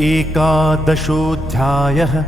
एकादशोऽध्यायः।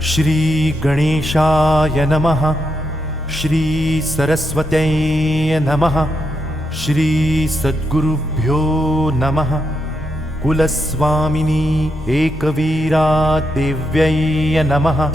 श्रीगणेशाय नमः। श्रीसरस्वत्यै नमः। श्रीसद्गुरुभ्यो नमः। कुलस्वामिनी एकवीरा देव्यै नमः।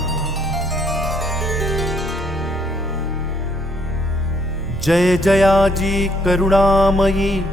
जय जयाजी करुणामयी।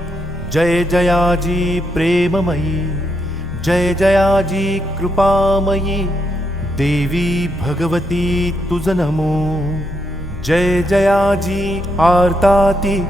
जय जयाजी प्रेममयी जय जयाजी कृपामयी देवी भगवती तुज नमो। जय जयाजी आर्ताती।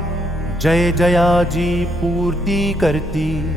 जय जयाजी पूर्ती करती।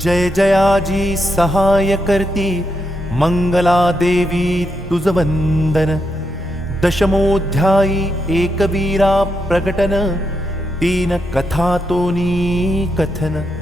जय जयाजी सहाय करती। मंगला देवी तुज वंदन। दशमोऽध्यायी एकवीरा प्रकटन। तीन कथातोनी कथन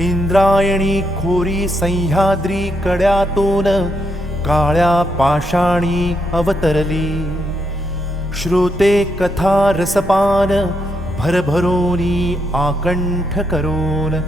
इंद्रायणी खोरी सह्याद्री कड्यातोन काळ्या पाषाणी अवतरली. श्रोते कथा रसपान भरभरोनी आकंठ करोन.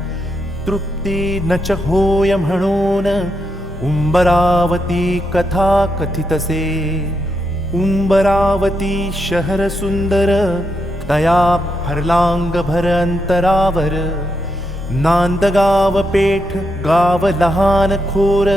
तृप्ती न च होय म्हणून उंबरावती कथा कथितसे उंबरावती शहर सुंदर तया फरलांग भर अंतरावर नांदगाव पेठ गाव लहान खोर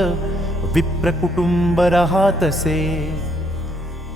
विप्र कुटुंब राहतसे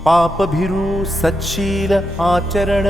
पापभिरू सच्छील आचरण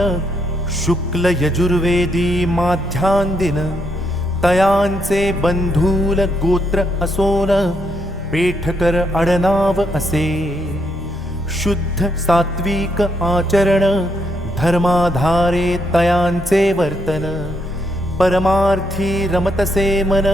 शुक्ल यजुर्वेदी माध्यान तयांचे बंधूल गोत्र असोन पेठकर अडनाव असे। शुद्ध सात्विक आचरण धर्माधारे तयांचे वर्तन परमार्थी रमतसे मन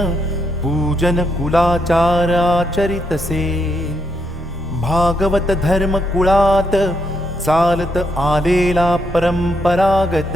पूजन कुलाचाराचरितसे भागवत धर्म कुळात चालत आलेला परंपरागत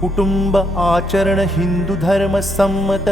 कुटुंब आचरण हिंदू धर्म संमत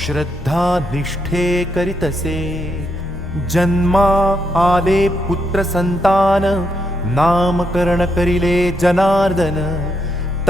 श्रद्धा निष्ठे करीतसे। जन्मा आले पुत्र नामकरण करिले जनार्दन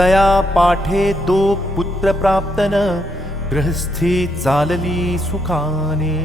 तया पाठे दो पुत्र प्राप्तन गृहस्थी चालली सुखाने.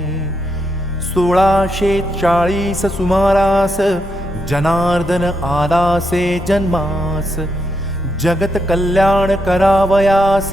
सोळाशे चाळीस सुमारास जनार्दन आलासे जन्मास. जगत कल्याण करावयास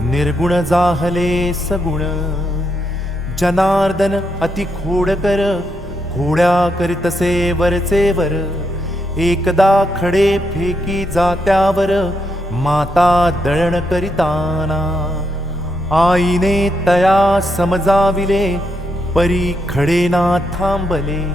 निर्गुण जाहले सगुण. जनार्दन अति खोडकर खोड्या करीतसे वरचे वर. एकदा खडे फेकी जात्यावर माता दळण करिताना. आईने तया समजाविले परी खडेना थांबले.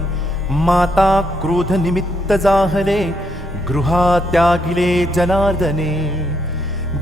माता क्रोध निमित्त जाहले गृहा त्यागिले जनार्दने.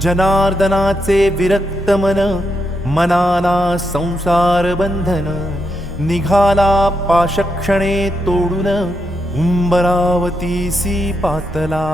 जनार्दनाचे विरक्त मन मनाना संसार बंधन. निघाला पाशक्षणे तोडून उंबरावतीसी पातला.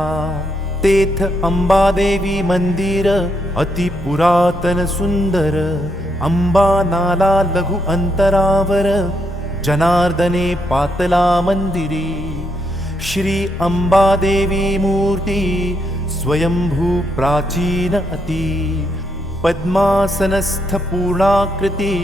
मंदिर अति पुरातन सुंदर अंबा नाला लघु अंतरावर जनार्दने पातला मंदिरी। श्री अंबादेवी मूर्ती स्वयंभू प्राचीन अति। पद्मासनस्थ पूर्णाकृती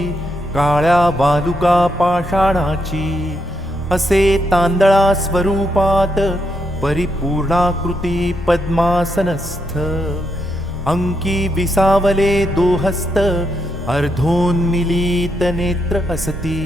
काळ्या बालुका पाषाणाची असे तांदळा स्वरूपात परिपूर्णाकृती पद्मासनस्थ। अंकी विसावले दोहस्त अर्धोन्मिलित नेत्र असती।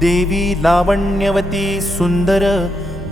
देवी लावण्यवती सुंदर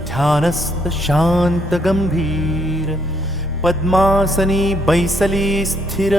ध्यानस्थ शांत गंभीर। पद्मासनी बैसली स्थिर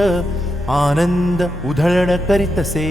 आनंद उधळण करीतसे।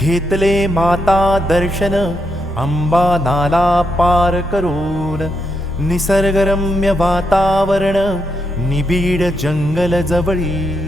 घेतले माता दर्शन करून निसर्गरम्य वातावरण जंगल जवळी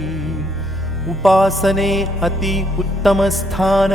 उपासने अति उत्तम स्थान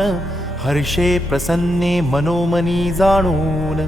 हर्षे प्रसन्ने मनोमनी जाणून.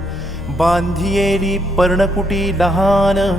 बांधियेली पर्णकुटी लहान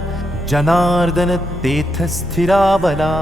जनार्दन तेथ स्थिरावला.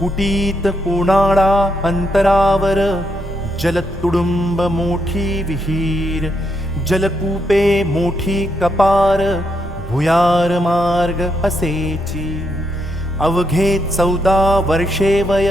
कुटीत कोणाळा अंतरावर जलतुडुंब मोठी विहीर जलकूपे मोठी कपार भुयार मार्ग असेची। अवघे चौदा वर्षे वय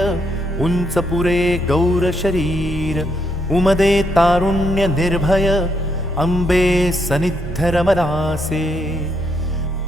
उंच पुरे गौर शरीर उमदे तारुण्य निर्भय अम्बे सनिद्धरमदासे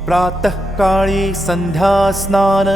प्रातःकाळी सन्ध्यास्नान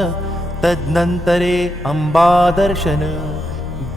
तदनन्तरे अम्बादर्शन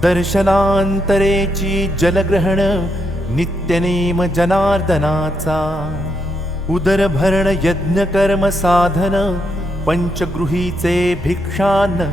दर्शनान्तरेची जलग्रहण नित्यनेम जनार्दनाचा। उदरभरण यज्ञकर्म साधन पञ्चगृहीचे भिक्षान्न।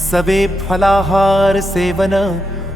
सवे फलाहार सेवन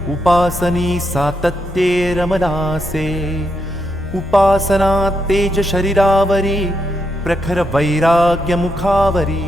उपासनी सातत्ये रमदासे उपासना तेज शरीरावरी प्रखर वैराग्यमुखावरी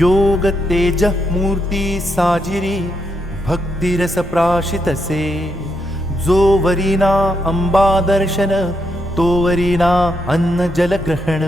योग तेज मूर्ती साजिरी भक्तिरसप्राशितसे। जो वरीना अंबादर्शन तो वरीना अन्न जलग्रहण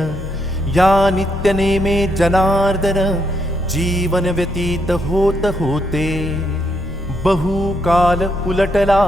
या नित्यनेमे जनार्दन जीवन व्यतीत होत होते। बहुकाल उलटला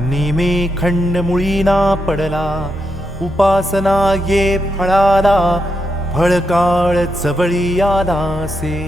नेमे खंडमुळीना पडला। उपासना ये फळाला फळकाळ चवळी आलासे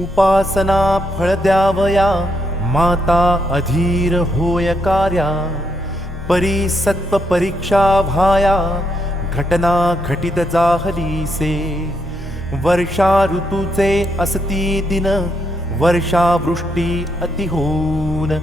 उपासना फळ द्यावया माता अधीर होय कार्या. परिसत्व परीक्षा भाया घटना घटित जाहलीसे. वर्षा ऋतूचे असती दिन वर्षावृष्टी अतिहोन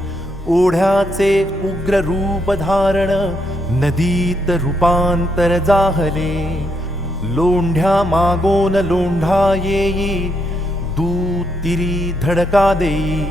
ओढ्याचे उग्र रूप धारण नदीत रूपांतर जाहले. लोंढ्या मागोन लोंढा येई दूतिरी धडका देई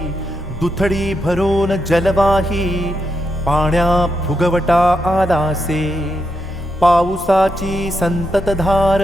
दुथडी भरून जलवाही पाण्या फुगवटा आदासे। पाऊसाची संततधार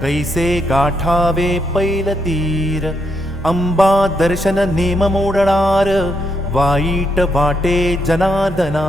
कैसे गाठावे पैलतीर अंबा दर्शन नेम मोडणार वाईट वाटे जनार्दना।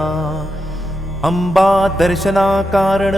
अंबा दर्शना कारण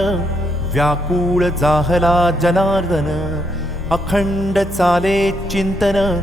व्याकुळ जाहला जनार्दन। अखंड चाले चिंतन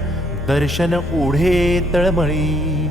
दर्शन ओढे तळमळी.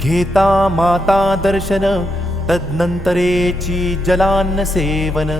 घेता माता दर्शन तदनंतरेची जलान्न सेवन.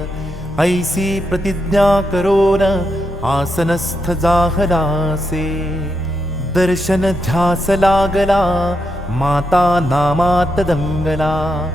ऐसी प्रतिज्ञा करोन आसनस्थ जाहलासे. दर्शन ध्यास लागला माता नामात दंगला.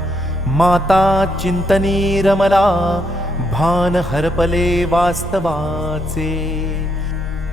माता चिंतनी रमला भान हरपले वास्तवाचे.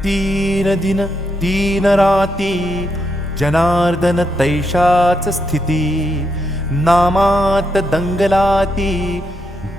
तीन दिन तीन राती जनार्दन तैशाच स्थिती नामात दंगलाती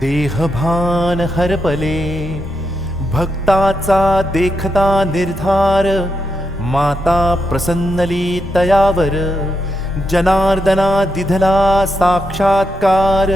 देहभान हरपले भक्ताचा देखता निर्धार माता प्रसन्नली तयावर जनार्दना दिधला साक्षात्कार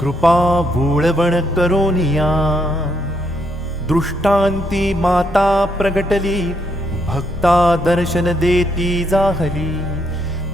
कृपा करोनिया दृष्टांती माता प्रगटली भक्ता दर्शन देती जाहली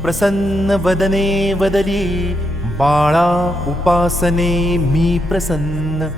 प्रसन्न वदने वदली बाळा उपासने मी प्रसन्न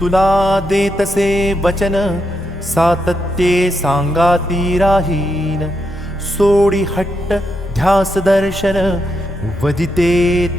तुला देतसे वचन सातत्ये सांगाती राहीन सोडी हट्ट ध्यास दर्शन वदिते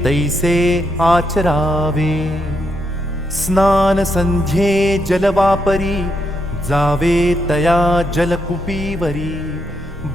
तैसे आचरावे। स्नान संध्ये जलवापरी जावे तया जलकुपीवरी।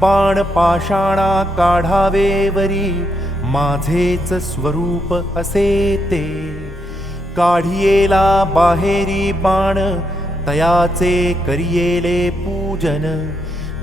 बाण पाषाणा काढावे वरी माझेच स्वरूप असे ते। काढियेला बाहेरी बाण तयाचे करियेले पूजन।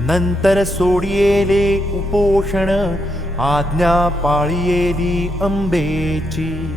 नंतर सोडियेले उपोषण आज्ञा पाळियेली अंबेची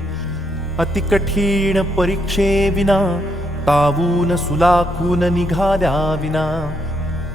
अतिकठीण परीक्षे विना तावून सुलाखून निघाल्या विना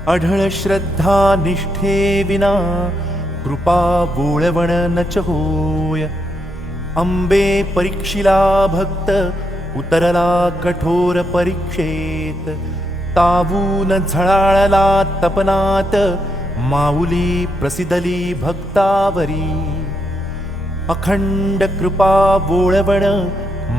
अढळ श्रद्धा निष्ठे विना कृपा बोळवण नच होय. अंबे परीक्षिला भक्त उतरला कठोर परीक्षेत तावून झळाळला तपनात माऊली प्रसिदली भक्तावरी अखंड कृपा बोळवण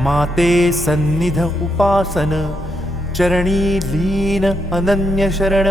माते सन्निध उपासन चरणी लीन अनन्य शरण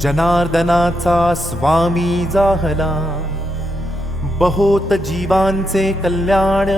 जनार्दनाचा स्वामी जाहला. बहोत जीवांचे कल्याण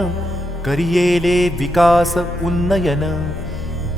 करियेले विकास उन्नयन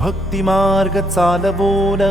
भक्तिमार्ग चालवोन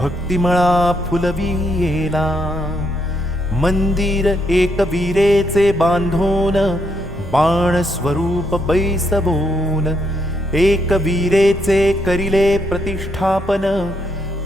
भक्तिमळा फुलवियेला मंदिर एक वीरेचे बांधोन बाणस्वरूप बैसवोन। एकवीरेचे करिले प्रतिष्ठापन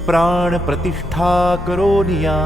प्राणप्रतिष्ठा करोनिया।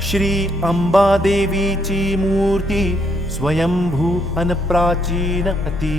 श्री अंबादेवीची मूर्ती स्वयंभू अनप्राचीन अति।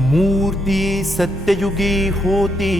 मूर्ती सत्ययुगी होती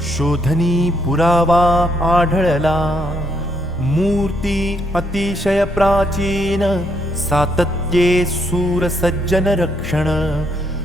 शोधनी पुरावा आढळला. मूर्ती अतिशय प्राचीन सातत्ये सूरसज्जन रक्षण.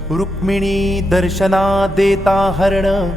रुक्मिणी दर्शना देता हरण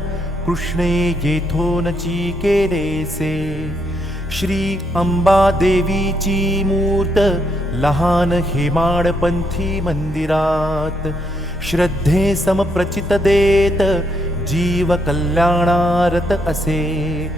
कृष्णे येथोनची केलेसे. श्री अंबादेवीची मूर्त लहान हेमाडपंथी मंदिरात. श्रद्धे समप्रचित देत जीव कल्याणारत असे.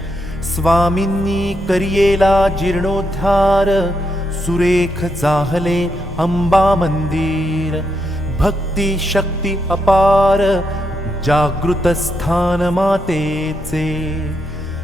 स्वामींनी करियेला जीर्णोद्धार सुरेख चाहले अंबा मंदिर. भक्ती शक्ती अपार जागृत स्थान मातेचे.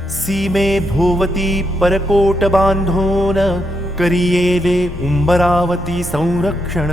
सीमे भोवती परकोट बांधून करियेले उंबरावती संरक्षण.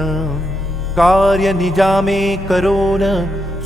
कार्य निजामे करोन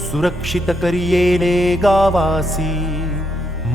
सुरक्षित करियेले गावासी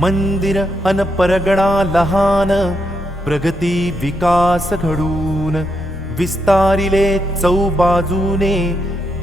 मंदिर अन परगणा लहान प्रगती विकास घडून विस्तारिले चौबाजूने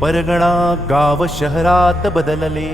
परगणा गाव शहरात बदलले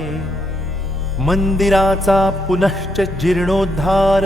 मंदिराचा पुनश्च जीर्णोद्धार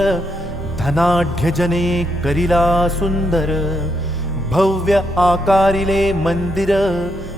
धनाढ्यजने करिला सुंदर भव्य आकारिले मंदिर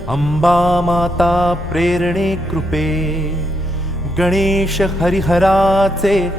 अंबा माता प्रेरणे कृपे. गणेश हरिहराचे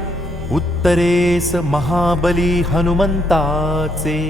उत्तरेस महाबली हनुमंताचे.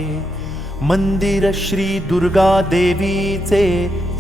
मंदिर श्री दुर्गा देवीचे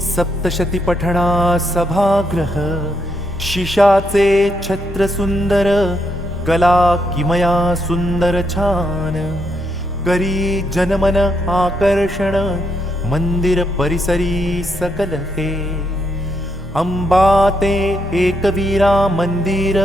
सप्तशती पठणा सभाग्रह शिशाचे छत्र सुंदर कला किमया सुंदर छान. करी जनमन आकर्षण मंदिर परिसरी सकल ते एकवीरा मंदिर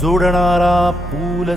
जोडणारा पूल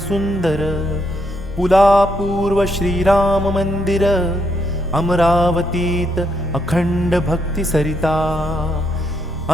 पुलापूर्व श्रीराम मंदिर अमरावतीत अखंड भक्ती सरिता।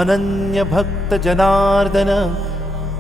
अनन्य भक्त जनार्दन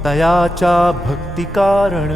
तयाचा भक्ती कारण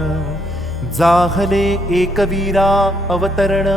जाहले एकवीरा अवतरण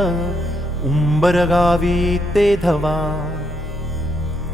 उंबरगावी ते धवा।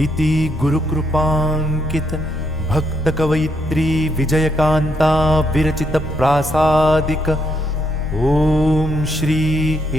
इति गुरुकृपाङ्कित भक्तकवयित्री विजयकान्ता विरचितप्रासादिक ॐ श्री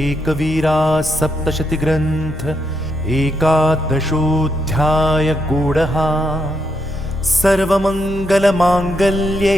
एकवीरा सप्तशतिग्रन्थ एकादशोऽध्याय गूढः सर्वमङ्गलमाङ्गल्ये